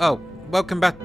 Oh, welcome back,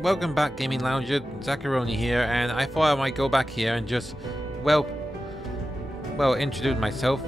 welcome back, Gaming Lounger. Zackaroni here, and I thought I might go back here and just, well, well, introduce myself.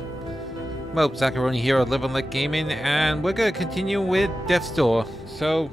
Well, Zackaroni here at Live and Let Gaming, and we're gonna continue with Death's Door. So,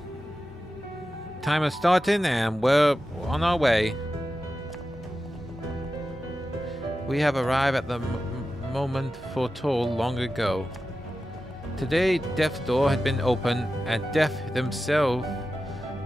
time is starting, and we're on our way. We have arrived at the moment foretold long ago. Today, Death's Door had been opened, and Death himself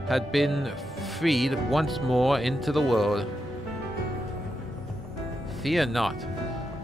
had been freed once more into the world. Fear not,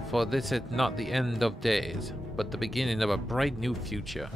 for this is not the end of days, but the beginning of a bright new future.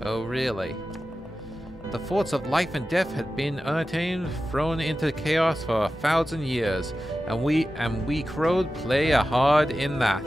Oh, really? The thoughts of life and death had been unattained, thrown into chaos for a thousand years, and we and we crowed play a hard in that.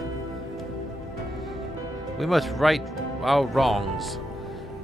We must right our wrongs.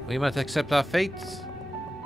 We must accept our fates.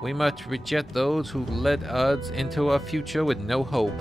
We must reject those who led us into a future with no hope.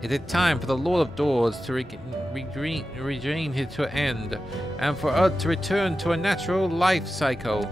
It is time for the Lord of Doors to regain, regain his to end, and for us to return to a natural life cycle.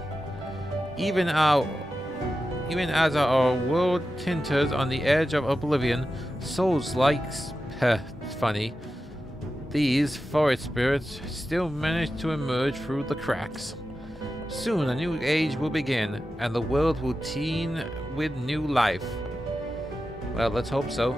Even our even as our world tinters on the edge of oblivion, souls like funny these forest spirits still manage to emerge through the cracks. Soon a new age will begin, and the world will teem with new life. Well, let's hope so.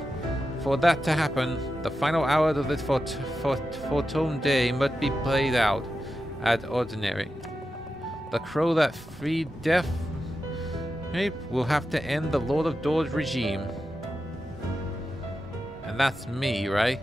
For that to happen, the final hour of this fort day must be played out at ordinary. The crow that freed death will have to end the Lord of Doors regime. And that's me, right?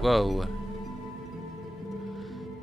Whoa.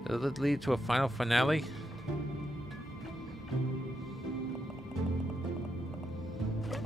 Does it lead to a final finale?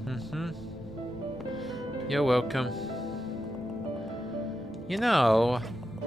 Mm-hmm. You're welcome. You know,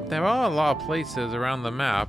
there are a lot of places around the map.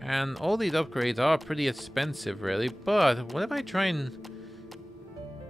And all these upgrades are pretty expensive, really. But what if I try and...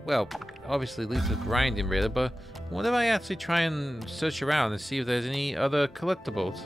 Well, obviously leads to grinding, really, but what if I actually try and search around and see if there's any other collectibles?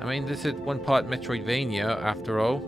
I mean, this is one part Metroidvania, after all.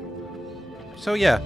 So yeah,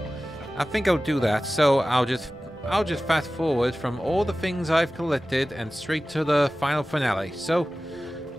I think I'll do that. So I'll just I'll just fast forward from all the things I've collected and straight to the final finale. So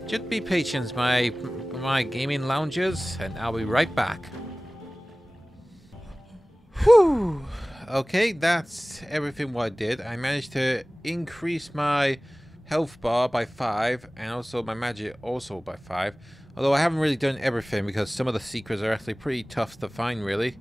just be patient, my my gaming loungers, and I'll be right back. Whew. Okay, that's everything what I did. I managed to increase my health bar by 5 and also my magic also by 5. Although I haven't really done everything because some of the secrets are actually pretty tough to find really.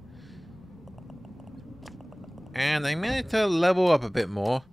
And I managed to level up a bit more.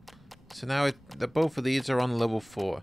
So now it, the, both of these are on level 4.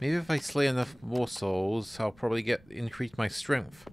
Maybe if I slay enough more souls, I'll probably get increase my strength.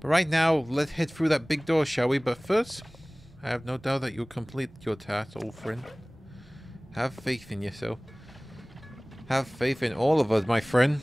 But right now, let's head through that big door, shall we? But first, I have no doubt that you'll complete your task, old friend. Have faith in yourself. Have faith in all of us, my friend.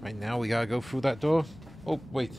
Right now, we gotta go through that door. Oh, wait.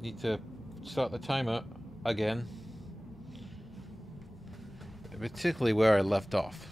Need to start the timer again. Particularly where I left off.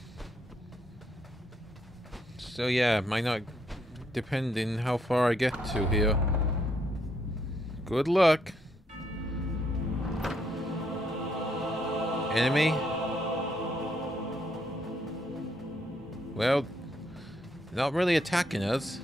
So yeah, might not depending how far I get to here. Good luck. Enemy? Well, not really attacking us.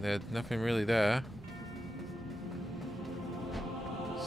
There's nothing really there.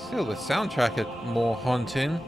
Still, the soundtrack is more haunting.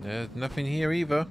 There's nothing here either.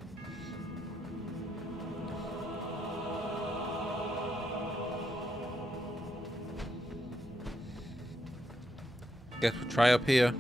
Guess we'll try up here.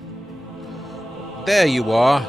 There you are.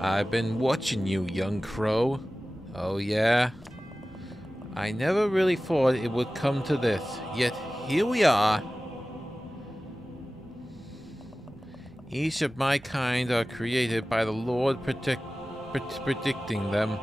I've been watching you, young crow. Oh yeah? I never really thought it would come to this, yet here we are. Each of my kind are created by the Lord predict, predicting them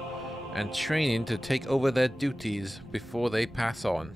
and training to take over their duties before they pass on.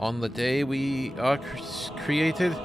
On the day we are created,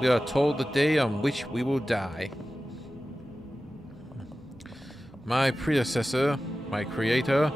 we are told the day on which we will die. My predecessor, my creator,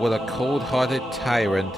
was a cold-hearted tyrant.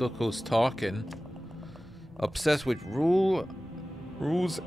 Look who's talking. Obsessed with rule, rules,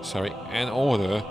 sorry, and order.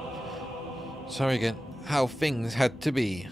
Sorry again, how things had to be.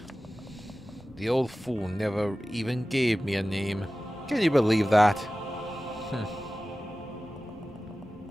The old fool never even gave me a name. Can you believe that? Hmm.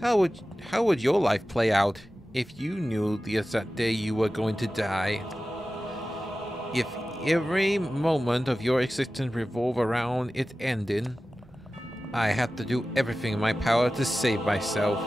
How would how would your life play out if you knew the exact day you were going to die? If every moment of your existence revolved around it ending, I had to do everything in my power to save myself.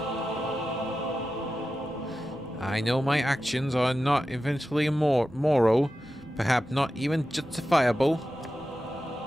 I know my actions are not eventually mor moral, perhaps not even justifiable,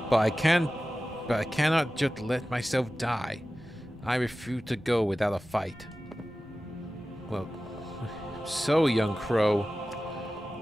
but I can but I cannot just let myself die. I refuse to go without a fight. Well, so young crow,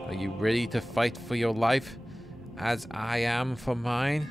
are you ready to fight for your life as I am for mine?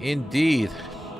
Indeed.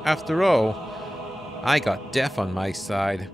After all, I got death on my side.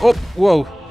Oh, whoa.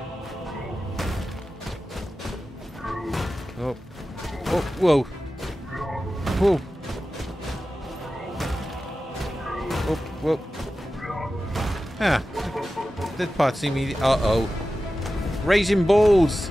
Whoa. Whoa. Whoa, whoa. Ah. That part seemed me. Uh-oh. Raising balls.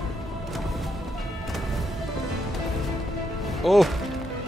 Oh.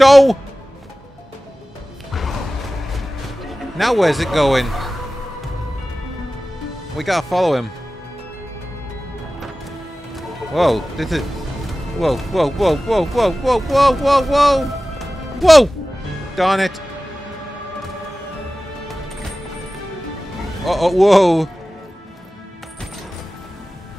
No! Now where's it going? We gotta follow him. Whoa, this is... Whoa, whoa, whoa, whoa, whoa, whoa, whoa, whoa, whoa! Whoa! Darn it. Uh oh, whoa!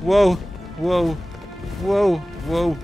Whoa, whoa, whoa, whoa.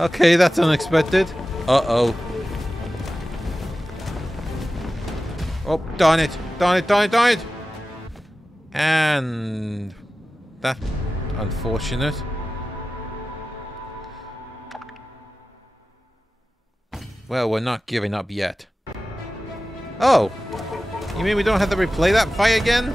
Okay, that's unexpected. Uh-oh. Oh, darn it. Darn it, darn it, darn it! And... That... Unfortunate. Well, we're not giving up yet. Oh! You mean we don't have to replay that fight again?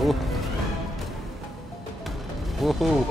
Oh. Woohoo.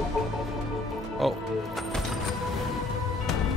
Oh.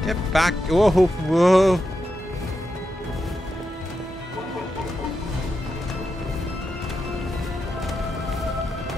Get back. Whoa, whoa.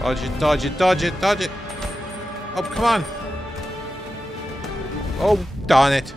Dodge it, dodge it, dodge it, dodge it. Oh, come on. Oh, darn it.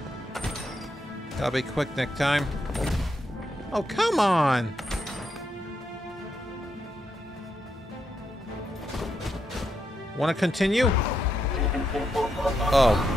Gotta be quick next time. Oh, come on. Want to continue? Oh.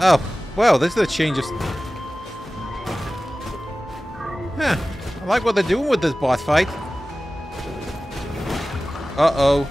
Oh, well, this is a change of... Huh. I like what they're doing with this boss fight. Uh-oh.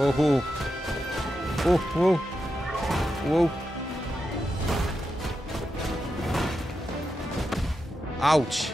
Oh, whoa. Oh, whoa. Whoa. Ouch.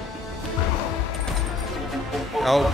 Oh.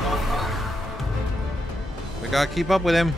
We gotta keep up with him.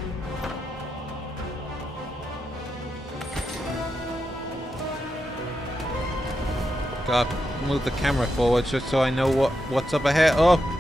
Gotta move the camera forward just so I know what what's up ahead. Oh.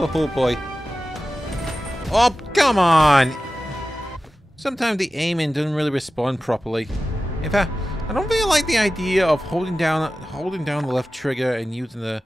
Oh, oh boy. Oh, come on! Sometimes the aiming doesn't really respond properly. In fact, I don't really like the idea of holding down holding down the left trigger and using the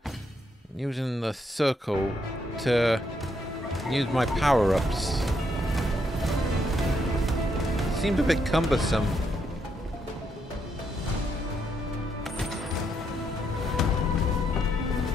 using the circle to use my power-ups. Seems a bit cumbersome.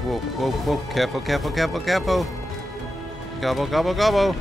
Whoa, whoa, whoa, careful, careful, careful, careful. Gobble, gobble, gobble.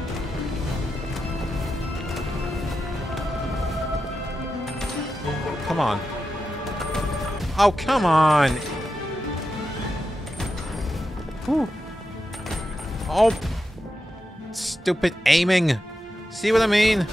Come on. Oh, come on. Whew. Oh. Stupid aiming. See what I mean?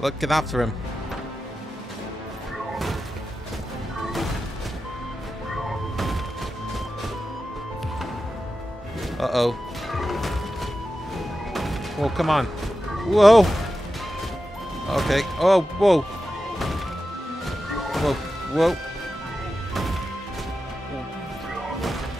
Look, get after him. Uh-oh. Whoa, come on. Whoa! Okay. Oh, whoa. Whoa, whoa.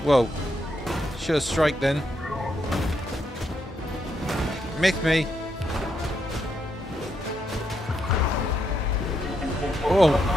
Whoa. Should have strike then. Missed me. Oh.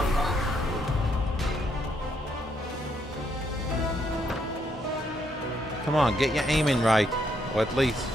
Come on, get your aiming right. Or at least.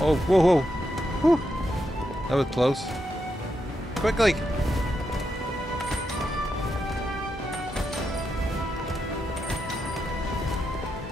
Oh, whoa, whoa. Whew. That was close. Quickly.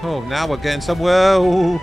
Oh, now we're getting somewhere. Ooh.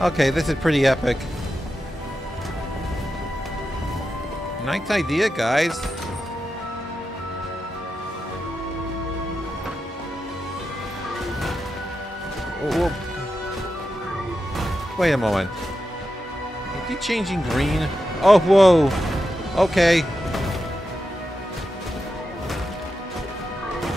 Okay, this is pretty epic. Nice idea, guys. Wait a moment. Is he changing green? Oh, whoa. Okay.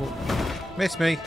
Oh. Miss me.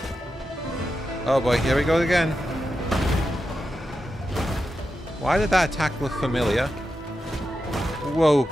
Oh boy, here we go again. Why did that attack look familiar? Whoa.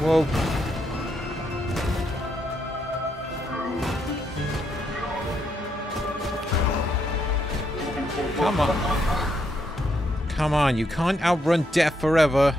Whoa. Come on. Come on, you can't outrun death forever.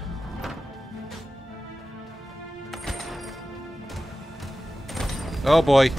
Oh boy.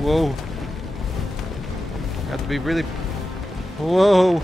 Whoa. Got to be really... Whoa.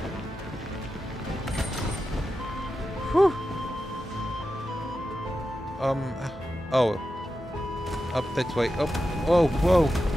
Whew. Um, oh. Up this way. Up. Whoa, whoa.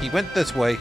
He went this way.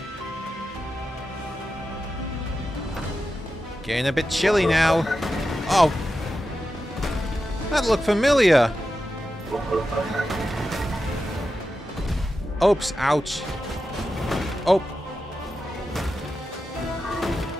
Getting a bit chilly now. Oh. That looked familiar. Oops, ouch. Oh.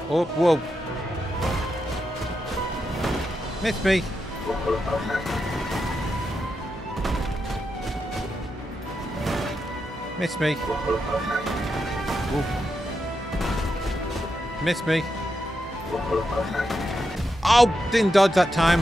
Oh, whoa. Miss me. Miss me. Ooh. Miss me. Oh, didn't dodge that time.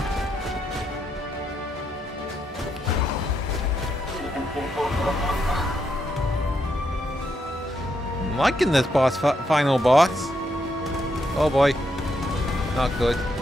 I'm liking this boss, final boss. Oh boy. Not good.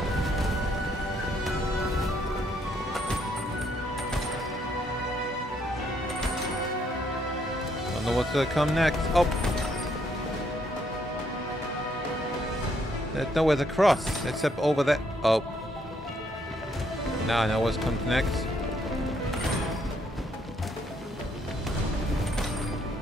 What's gonna come next. Oh. There's nowhere to cross except over there. Oh. Now I know what comes next.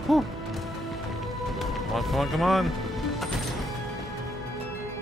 Whew. Come on, come on, come on.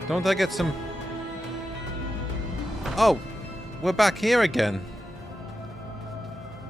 Don't I get some... Oh, we're back here again.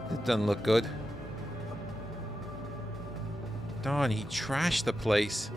It doesn't look good. Darn, he trashed the place.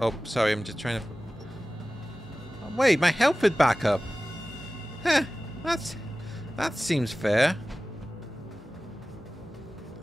Oh, sorry, I'm just trying to... Oh, wait, my health is back up. Huh, that's... That seems fair.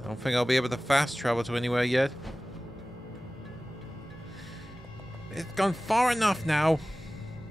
I don't think I'll be able to fast travel to anywhere yet. It's gone far enough now.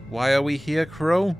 Why are we here, Crow?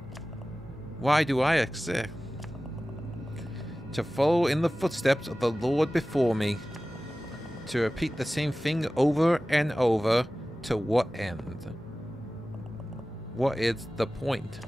Why do I exist? To follow in the footsteps of the Lord before me. To repeat the same thing over and over. To what end? What is the point?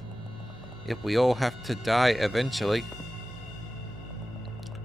If we all have to die eventually.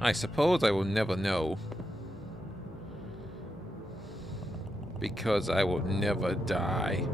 I suppose I will never know. Because I will never die.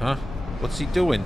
Huh? What's he doing?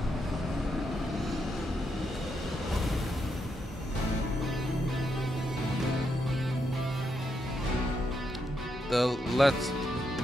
The let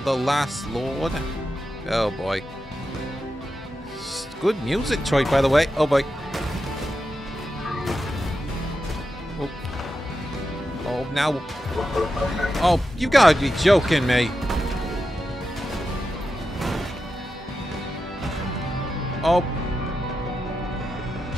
the last lord. Oh boy. Good music, Troy. By the way. Oh boy. Oh. Oh now. Oh, you gotta be joking me. Oh.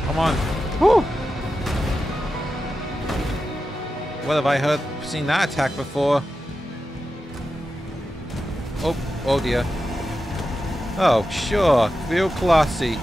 Come on. Whew. What have I heard? Seen that attack before? Oh, oh dear. Oh, sure. Real classy.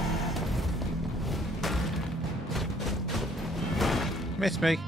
Miss me.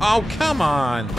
Oh, come on.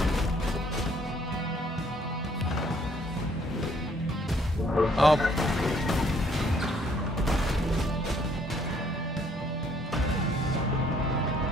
Oh.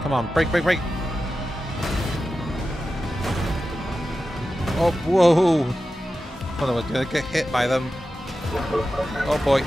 Come on, break, break, break. Oh, whoa. Hold on, we're gonna get hit by them. Oh boy.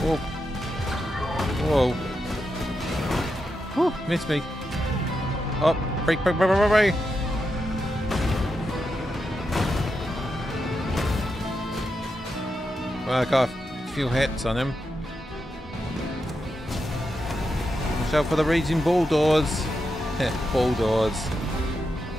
Whoa. Whoa. Whew, missed me. Oh, break, break, break, break, break. Well, I got a few hits on him. Watch out for the raging bulldoors. bulldoors.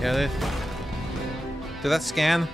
Yeah, they... Did that scan?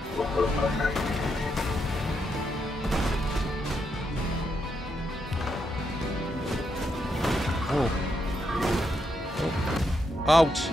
Oh. oh. Ouch.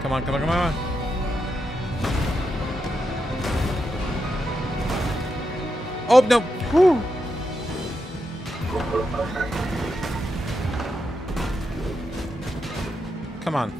Come on, come on, come on. Oh, no. Whew. Come on.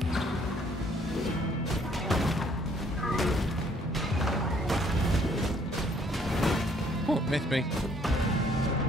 Oh, missed me.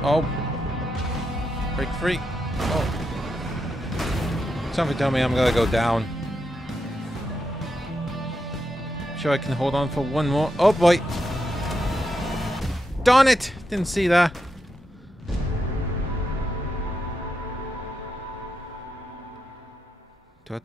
Oh. Break free. Oh. Something tell me I'm gonna go down. Sure I can hold on for one more. Oh boy. Darn it! Didn't see that. I...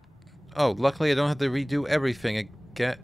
Oh, luckily I don't have to redo everything again.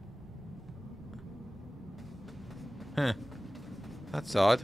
Huh. That's odd.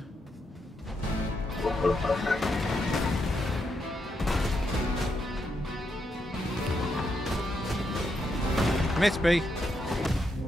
Miss me.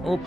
Oh.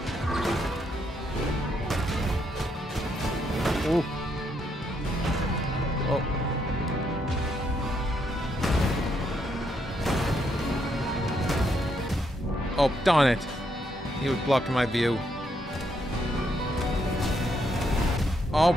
Oh. Oh. Oh, darn it. He was blocking my view. Oh.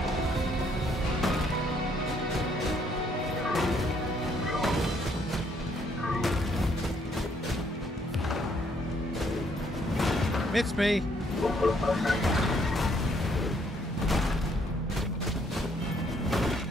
Miss me.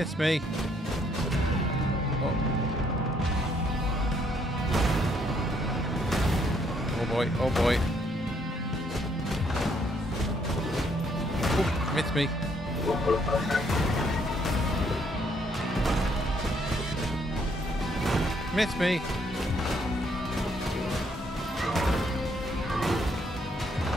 Miss me. Oh. oh boy, oh boy. Oh, miss me. Miss me.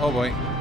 Oh boy.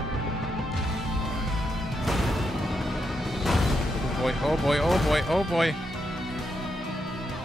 Boy, oh boy, oh boy, oh boy.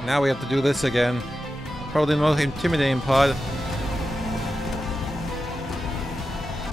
Now we have to do this again. Probably the most intimidating part.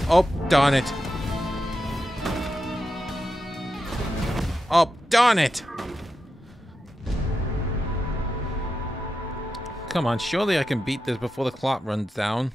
Oh, darn it. Oh, darn it! Come on, surely I can beat this before the clock runs down.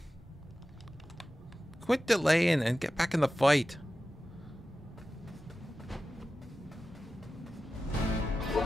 Quit delaying and get back in the fight.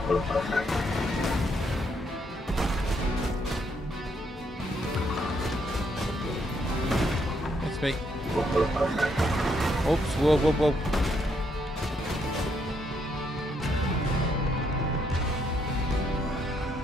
It's me. Oops, whoa, whoa, whoa.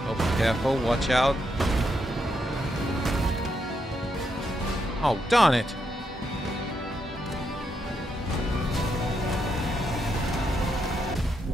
Oh, careful, watch out. Oh, darn it.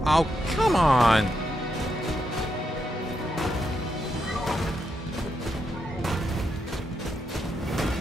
Oh, come on.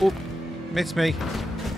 Oh, miss me.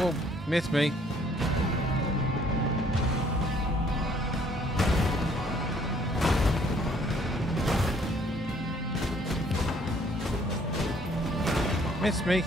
oh, miss me. Miss me.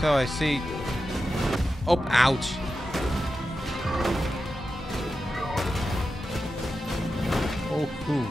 So I see. Oh, ouch. Oh, who?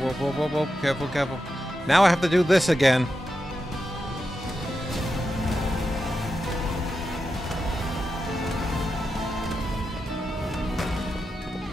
Whoa, whoa, whoa, whoa, careful, careful. Now I have to do this again.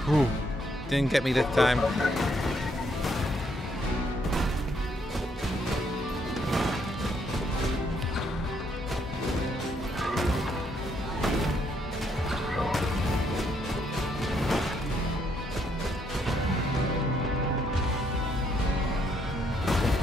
Whew. Didn't get me this time.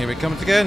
Here it comes again.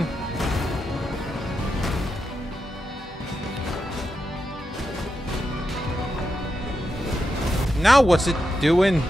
Now what's it doing?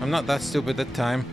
I'm not that stupid that time.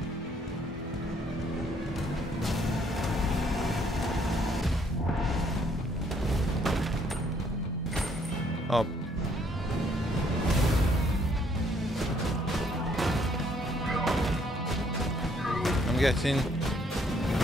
I'm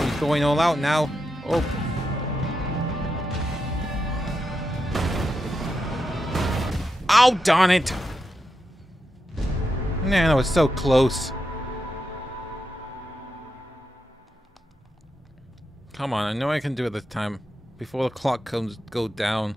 he's going all out now. Oh. Oh, darn it! Man, that was so close. Come on, I know I can do it this time. Before the clock comes go down.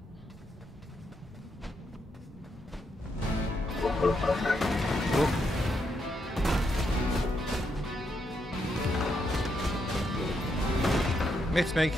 Miss me.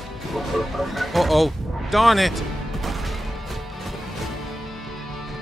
Uh-oh. Darn it.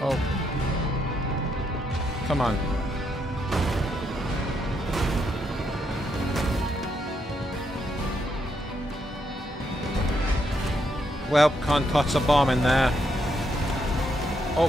Oh. Come on. Well, can't toss a bomb in there. Oh.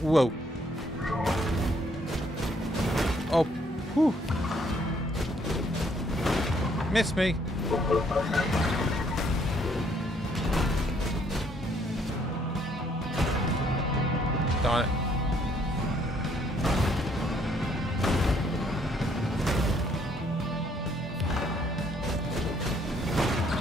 Whoa. Whew. Miss me. Darn it.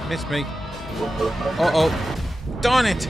Miss me. Uh-oh. Darn it!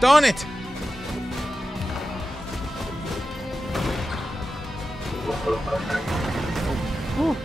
Darn it! Whew.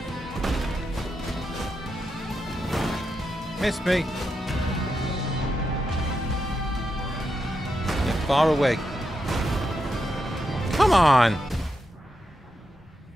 Miss me. Get far away. Come on!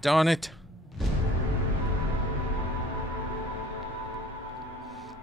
Darn it.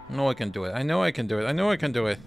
I know I can do it. I know I can do it. I know I can do it.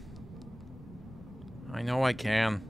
I know I can.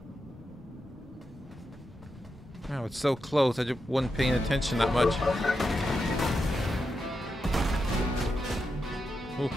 Wow, it's so close. I just wasn't paying attention that much. Ooh.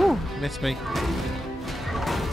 Ooh, missed me.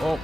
Oh.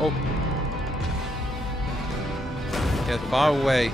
Oh. Get far away.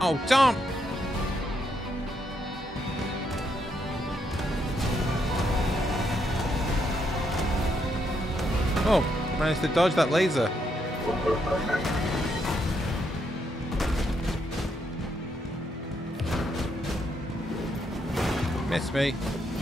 Oh, dump! Oh, managed to dodge that laser. Miss me.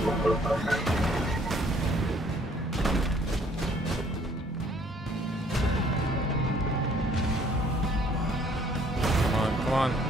Come on, come on.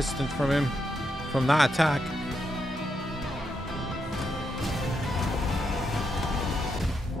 Distance from him. from that attack.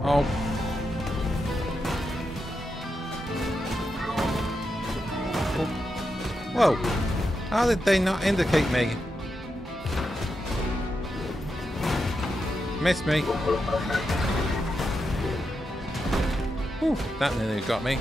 Oh. Whoa. How did they not indicate me? Missed me. Whew, that nearly got me.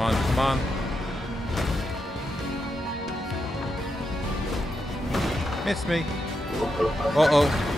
On, come on. Missed me. Uh-oh.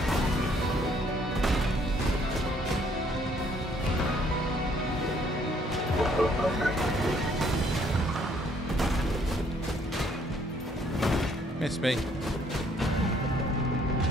Miss me.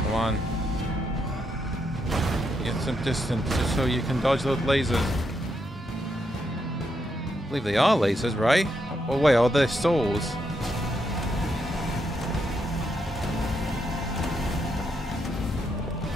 Come on. Get some distance just so you can dodge those lasers. Believe they are lasers, right? Oh wait, are they souls?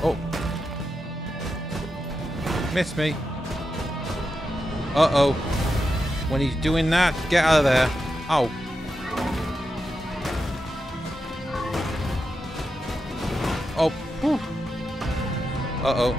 Oh. Miss me. Uh-oh. When he's doing that, get out of there. Oh. Oh. Uh-oh.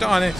Darn it.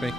Me.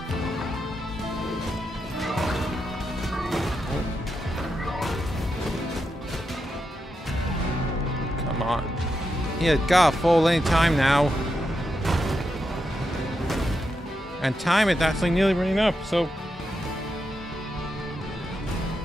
Come on. Yeah, gotta fall any time now. And time is actually nearly running up, so...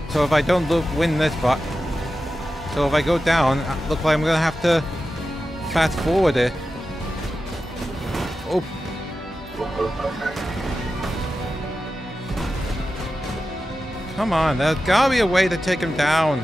So if I don't look, win this part... So if I go down, look like I'm gonna have to fast forward it. Come on, there's gotta be a way to take him down.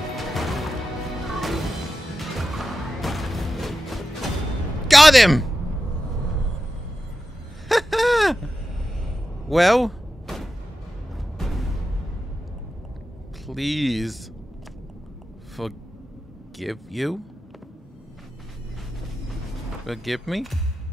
Got him! well, please forgive you? Forgive me?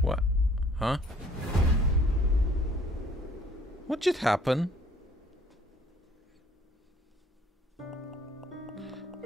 What? Huh? What should happen?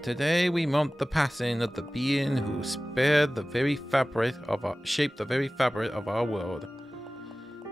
Today we mourn the passing of the being who spared the very fabric of our shaped the very fabric of our world.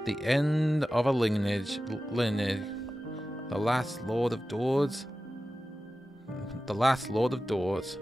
The end of a lineage lineage. The last Lord of Doors. The last Lord of Doors.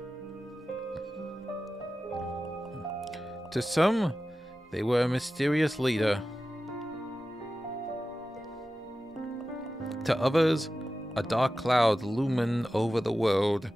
To some, they were a mysterious leader. To others, a dark cloud looming over the world.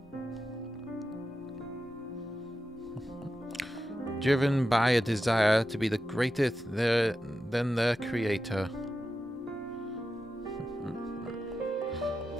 Driven by a desire to be the greatest their, than their creator.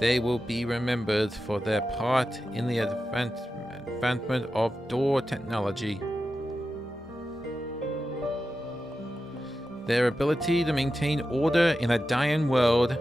They will be remembered for their part in the advance, advancement of door technology. Their ability to maintain order in a dying world.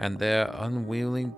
And their unwilling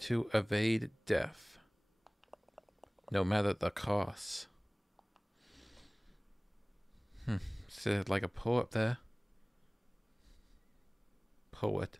to evade death, no matter the cost. Hmm. It like a poet there? Poet.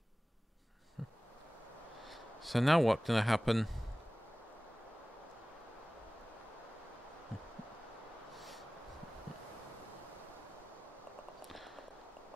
So now what's gonna happen?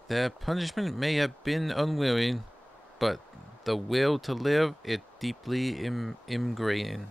Their punishment may have been unwilling, but the will to live is deeply Im ingrained.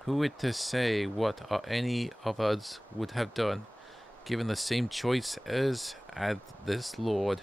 Who is to say what any of us would have done, given the same choice as, as this Lord?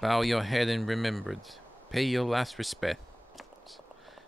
Bow your head in remembrance. Pay your last respect.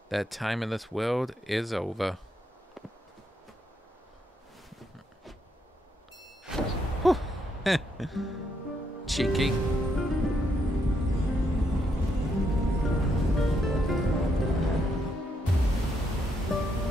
That time in this world is over. Cheeky.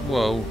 Whoa.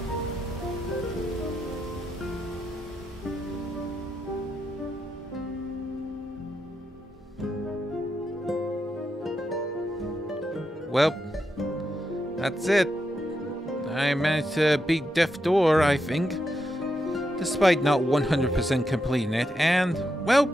Well, that's it. I managed to beat Death Door, I think despite not 100% completing it, and, well,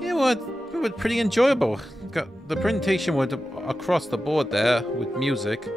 it was, it was pretty enjoyable. Got the presentation was across the board there with music.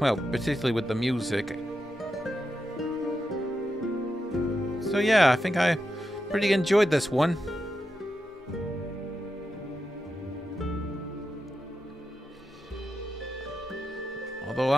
Well, particularly with the music. So yeah, I think I pretty enjoyed this one.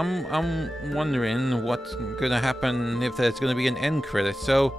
I'm I'm wondering what's gonna happen if there's gonna be an end credit. So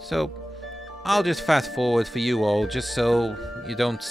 so I'll just fast forward for you all, just so you don't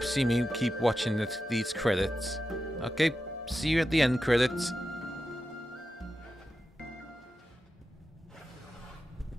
see me keep watching these credits. Okay, see you at the end credits.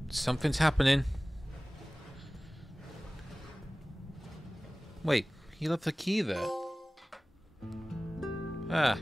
Something's happening. Wait, he left the key there. Ah,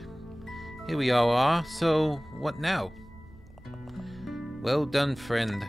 here we all are. So, what now? Well done, friend.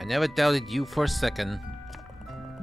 I never doubted you for a second.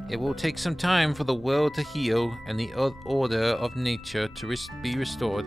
It will take some time for the world to heal and the order of nature to res be restored.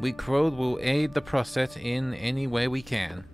We Crows will aid the process in any way we can.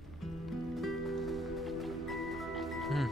Hmm.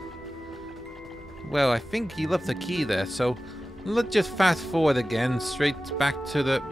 Well, I think he left the key there, so let's just fast forward again, straight back to the,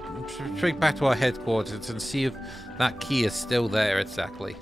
straight back to our headquarters and see if that key is still there exactly.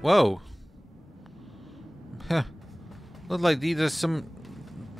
Whoa. Huh. Look like these are some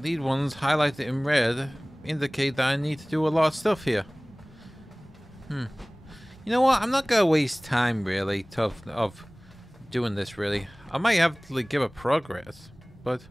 lead ones highlighted in red indicate that I need to do a lot of stuff here. Hmm. You know what? I'm not gonna waste time really tough of doing this really. I might have to like, give a progress, but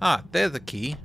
ah, there's the key.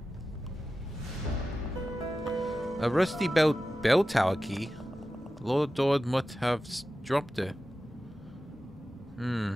A rusty bell bell tower key. Lord Dord must have dropped it. Hmm.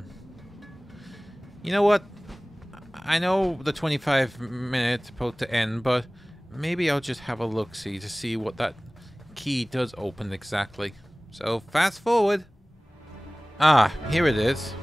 You know what? I know the 25 minutes supposed to end, but maybe I'll just have a look-see to see what that key does open exactly. So, fast forward. Ah, here it is.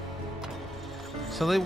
So let,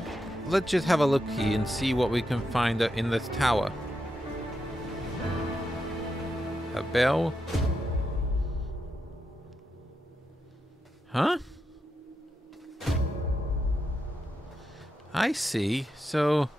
let's just have a look-see and see what we can find in this tower. A bell. Huh? I see. So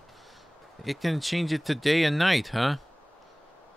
it can change it to day and night, huh?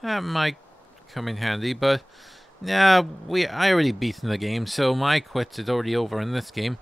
That might come in handy, but yeah, we I already beaten the game, so my quest is already over in this game.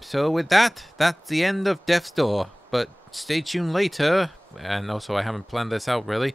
So with that, that's the end of Death's Door. But stay tuned later, and also I haven't planned this out really.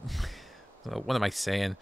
Uh, what am I saying?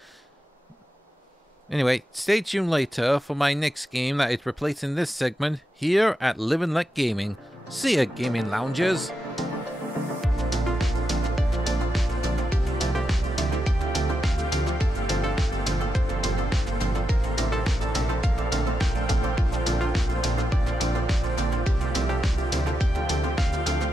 Anyway, stay tuned later for my next game that is replacing this segment here at Live and Let Gaming. See ya, gaming loungers!